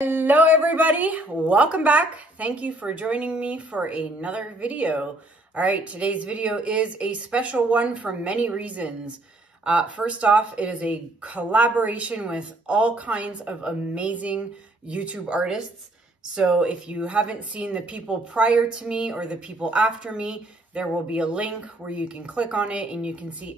Hello everybody, welcome back. Thank you for joining me for another video. All right, today's video is a special one for many reasons. Uh, first off, it is a collaboration with all kinds of amazing YouTube artists. So if you haven't seen the people prior to me or the people after me, there will be a link where you can click on it and you can see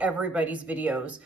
everybody's videos.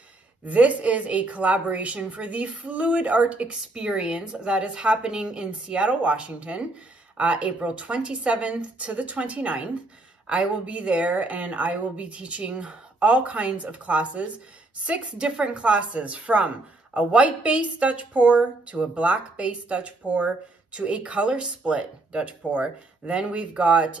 This is a collaboration for the Fluid Art Experience that is happening in Seattle, Washington, uh, April 27th to the 29th. I will be there and I will be teaching all kinds of classes, six different classes from a white base Dutch pour to a black base Dutch pour to a color split Dutch pour. Then we've got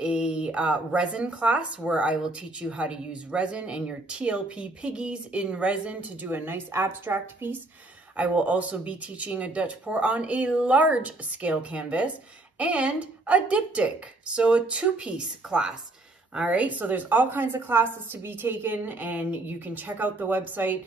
a uh, resin class where I will teach you how to use resin and your TLP piggies in resin to do a nice abstract piece. I will also be teaching a Dutch pour on a large scale canvas and a diptych, so a two-piece class. All right, so there's all kinds of classes to be taken and you can check out the website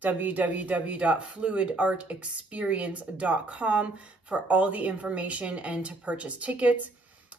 www.fluidartexperience.com for all the information and to purchase tickets.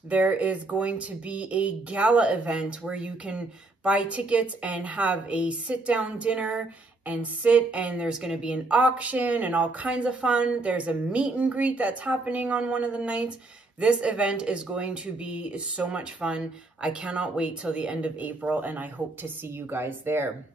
There is going to be a gala event where you can buy tickets and have a sit down dinner and sit and there's going to be an auction and all kinds of fun. There's a meet and greet that's happening on one of the nights. This event is going to be so much fun. I cannot wait till the end of April and I hope to see you guys there.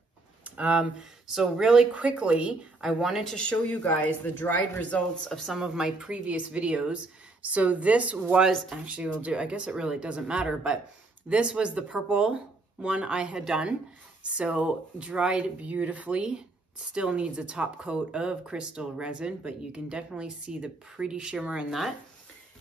Um, so really quickly, I wanted to show you guys the dried results of some of my previous videos. So this was, actually we'll do, I guess it really doesn't matter, but this was the purple one I had done. So dried beautifully, still needs a top coat of crystal resin, but you can definitely see the pretty shimmer in that.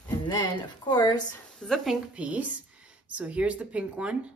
And then of course, the pink piece. So here's the pink one.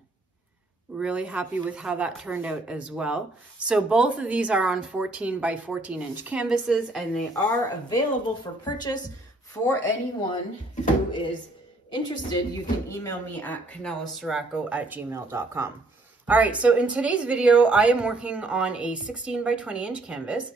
Really happy with how that turned out as well. So both of these are on 14 by 14 inch canvases and they are available for purchase for anyone who is interested. You can email me at kanellaciraco at gmail.com. All right, so in today's video, I am working on a 16 by 20 inch canvas.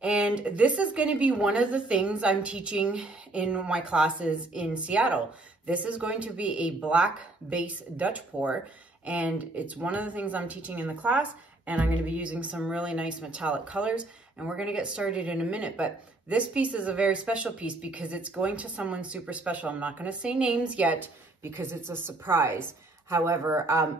And this is gonna be one of the things I'm teaching in my classes in Seattle. This is going to be a black base Dutch pour. And it's one of the things I'm teaching in the class. And I'm going to be using some really nice metallic colors. And we're going to get started in a minute. But this piece is a very special piece because it's going to someone super special. I'm not going to say names yet because it's a surprise. However, um,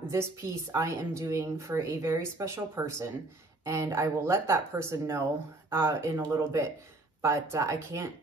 this piece I am doing for a very special person. And I will let that person know uh, in a little bit. But uh, I can't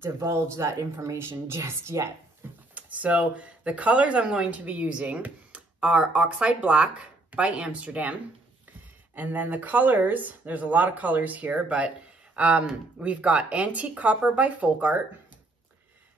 divulge that information just yet. So the colors I'm going to be using are Oxide Black by Amsterdam. And then the colors, there's a lot of colors here, but um, we've got Antique Copper by FolkArt.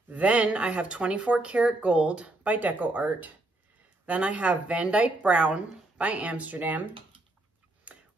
Then I have 24 Karat Gold by DecoArt. Then I have Van Dyke Brown by Amsterdam.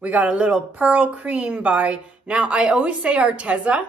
We got a little Pearl Cream by, now I always say Arteza,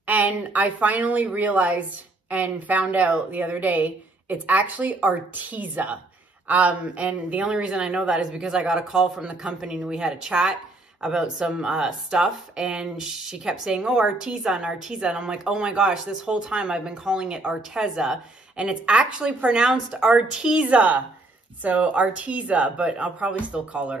and I finally realized and found out the other day, it's actually Arteza. Um, and the only reason I know that is because I got a call from the company and we had a chat about some uh, stuff and she kept saying, oh, Arteza and Arteza. And I'm like, oh my gosh, this whole time I've been calling it Arteza and it's actually pronounced Arteza. So Arteza, but I'll probably still call it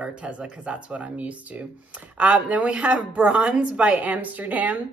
Arteza because that's what I'm used to. Um, then we have Bronze by Amsterdam.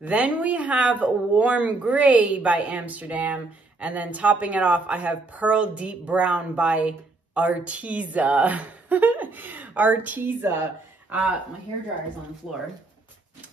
Then we have Warm Gray by Amsterdam. And then topping it off, I have Pearl Deep Brown by Arteza. Arteza. Uh, my hair dryer is on the floor.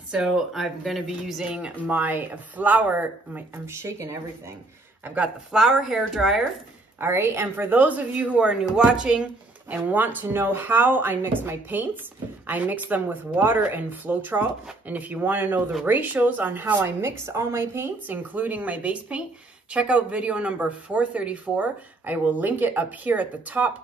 So I'm going to be using my flower. My, I'm shaking everything. I've got the flower hair dryer. All right. And for those of you who are new watching and want to know how I mix my paints, I mix them with water and Floetrol. And if you want to know the ratios on how I mix all my paints, including my base paint, Check out video number 434. I will link it up here at the top.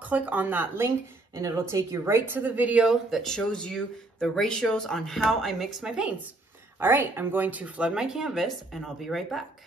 Click on that link and it'll take you right to the video that shows you the ratios on how I mix my paints. All right, I'm going to flood my canvas and I'll be right back.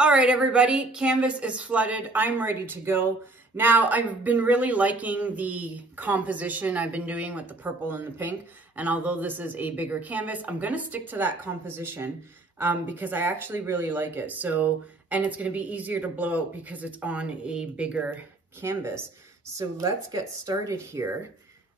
All right, everybody, canvas is flooded. I'm ready to go. Now, I've been really liking the composition I've been doing with the purple and the pink. And although this is a bigger canvas, I'm going to stick to that composition um, because I actually really like it. So, and it's going to be easier to blow out because it's on a bigger canvas. So let's get started here.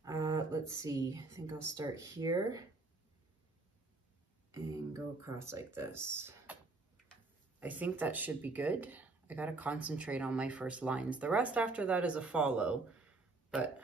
Uh, let's see, I think I'll start here and go across like this. I think that should be good. I got to concentrate on my first lines. The rest after that is a follow, but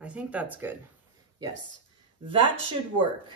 I think that's good. Yes, that should work.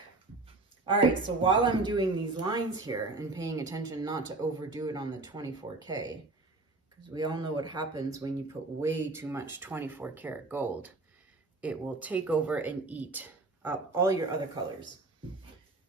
All right, so while I'm doing these lines here and paying attention not to overdo it on the 24K, because we all know what happens when you put way too much 24 karat gold. It will take over and eat up all your other colors.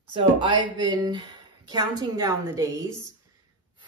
So I've been counting down the days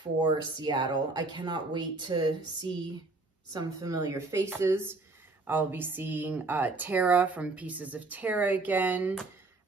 for Seattle. I cannot wait to see some familiar faces. I'll be seeing uh, Tara from Pieces of Tara again,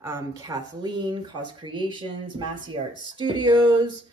um, Kathleen, Cause Creations, Massey Art Studios,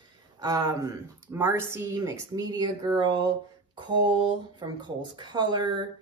um, Marcy, Mixed Media Girl, Cole from Cole's Color.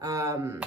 Um,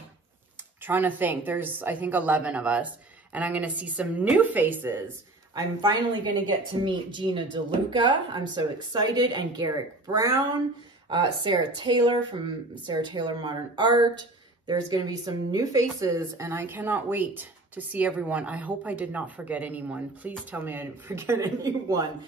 trying to think, there's I think 11 of us, and I'm going to see some new faces. I'm finally going to get to meet Gina DeLuca. I'm so excited. And Garrick Brown, uh, Sarah Taylor from Sarah Taylor Modern Art. There's going to be some new faces, and I cannot wait to see everyone. I hope I did not forget anyone. Please tell me I didn't forget anyone.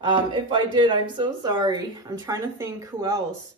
Um, if I did, I'm so sorry. I'm trying to think who else.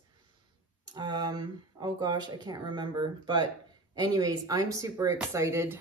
Um, oh gosh, I can't remember. But anyways, I'm super excited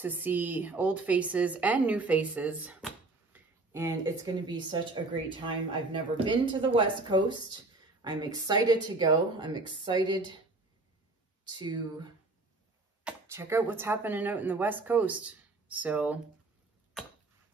to see old faces and new faces. And it's going to be such a great time. I've never been to the West Coast. I'm excited to go. I'm excited to check out what's happening out in the West Coast. So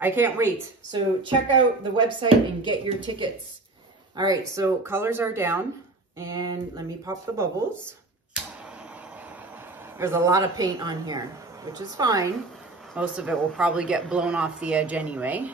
I can't wait. So check out the website and get your tickets. All right, so colors are down and let me pop the bubbles. There's a lot of paint on here, which is fine. Most of it will probably get blown off the edge anyway.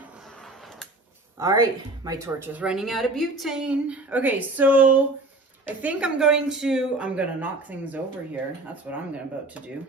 All right, my torch is running out of butane. Okay, so I think I'm going to, I'm gonna knock things over here. That's what I'm about to do.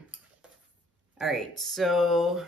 All right, so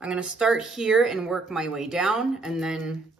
I'm gonna start here and work my way down and then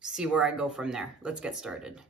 see where I go from there. Let's get started.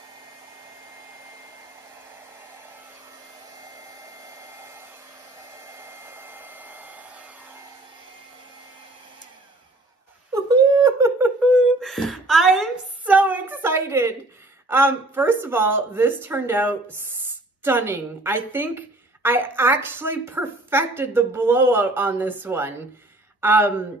I am so excited. Um, first of all, this turned out stunning. I think I actually perfected the blowout on this one. Um,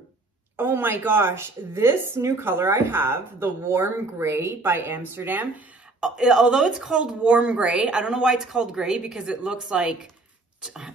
oh my gosh, this new color I have, the Warm Gray by Amsterdam, uh, although it's called Warm Gray, I don't know why it's called gray because it looks like,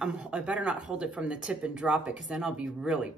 I'm, I better not hold it from the tip and drop it because then I'll be really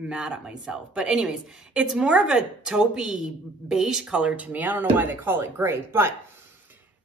mad at myself. But anyways, it's more of a taupey beige color to me. I don't know why they call it gray, but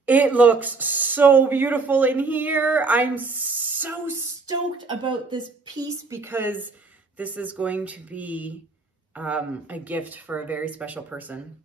it looks so beautiful in here. I'm so stoked about this piece because this is going to be um, a gift for a very special person.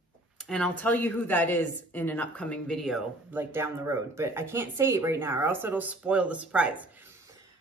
And I'll tell you who that is in an upcoming video, like down the road. But I can't say it right now or else it'll spoil the surprise.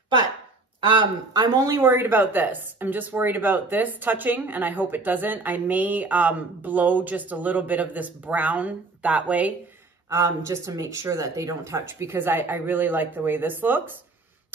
But um, I'm only worried about this. I'm just worried about this touching and I hope it doesn't. I may um, blow just a little bit of this brown that way um, just to make sure that they don't touch because I, I really like the way this looks.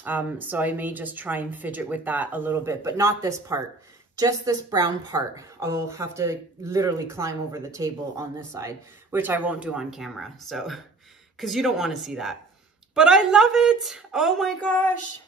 Um, so I may just try and fidget with that a little bit, but not this part just this brown part. I'll have to literally climb over the table on this side, which I won't do on camera. So, because you don't want to see that. But I love it. Oh my gosh.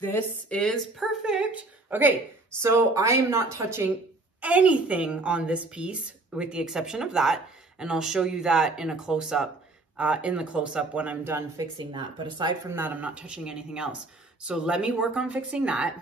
This is perfect. Okay, so I am not touching anything on this piece with the exception of that. And I'll show you that in a close-up, uh, in the close-up when I'm done fixing that. But aside from that, I'm not touching anything else. So let me work on fixing that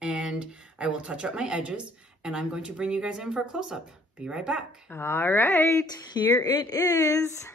and I will touch up my edges and I'm going to bring you guys in for a close-up. Be right back. All right, here it is.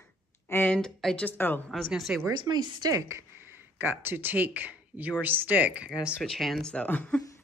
And I just, oh, I was gonna say, where's my stick? Got to take your stick. I gotta switch hands though.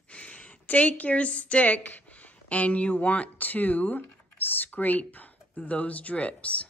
take your stick and you want to scrape those drips.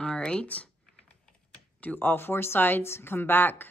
All right. Do all four sides, come back,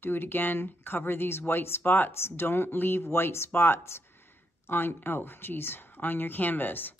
do it again. Cover these white spots. Don't leave white spots on, oh, geez, on your canvas.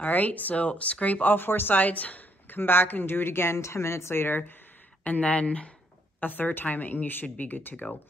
All right, so scrape all four sides, come back and do it again 10 minutes later, and then a third time and you should be good to go.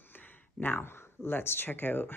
Now, let's check out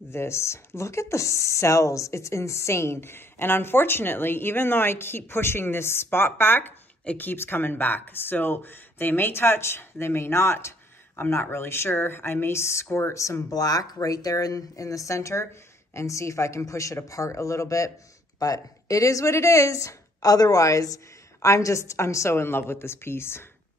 this. Look at the cells. It's insane. And unfortunately, even though I keep pushing this spot back, it keeps coming back. So they may touch, they may not. I'm not really sure. I may squirt some black right there in, in the center and see if I can push it apart a little bit. But it is what it is. Otherwise, I'm just, I'm so in love with this piece.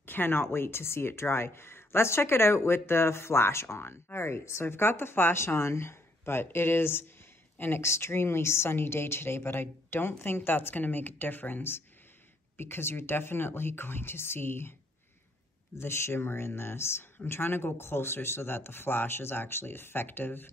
Cannot wait to see it dry. Let's check it out with the flash on. All right, so I've got the flash on, but it is an extremely sunny day today, but I don't think that's gonna make a difference because you're definitely going to see the shimmer in this. I'm trying to go closer so that the flash is actually effective.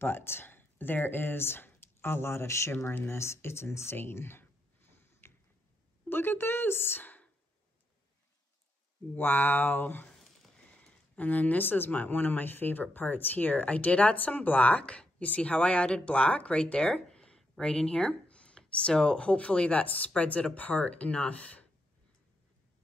But there is a lot of shimmer in this. It's insane. Look at this. Wow. And then this is my one of my favorite parts here. I did add some black. You see how I added black right there, right in here? So hopefully that spreads it apart enough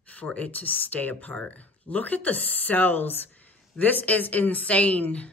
for it to stay apart. Look at the cells. This is insane.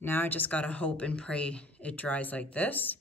Now I just gotta hope and pray it dries like this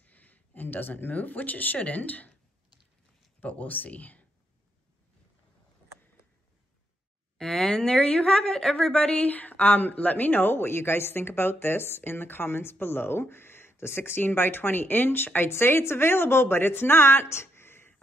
and doesn't move, which it shouldn't, but we'll see. And there you have it, everybody. Um, let me know what you guys think about this in the comments below. The 16 by 20 inch, I'd say it's available, but it's not.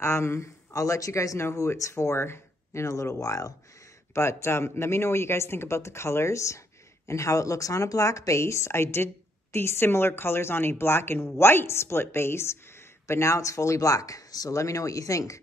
Um, I'll let you guys know who it's for in a little while. But um, let me know what you guys think about the colors and how it looks on a black base. I did these similar colors on a black and white split base, but now it's fully black. So let me know what you think.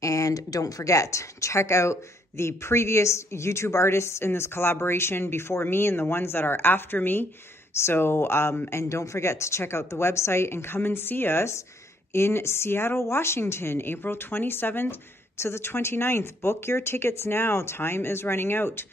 And don't forget, check out the previous YouTube artists in this collaboration before me and the ones that are after me. So, um, and don't forget to check out the website and come and see us in Seattle, Washington, April 27th to the 29th. Book your tickets now. Time is running out.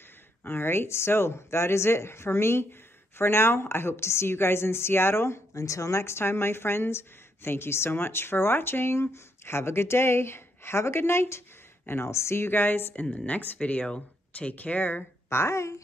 All right, so that is it for me for now. I hope to see you guys in Seattle. Until next time, my friends, thank you so much for watching. Have a good day. Have a good night. And I'll see you guys in the next video. Take care. Bye.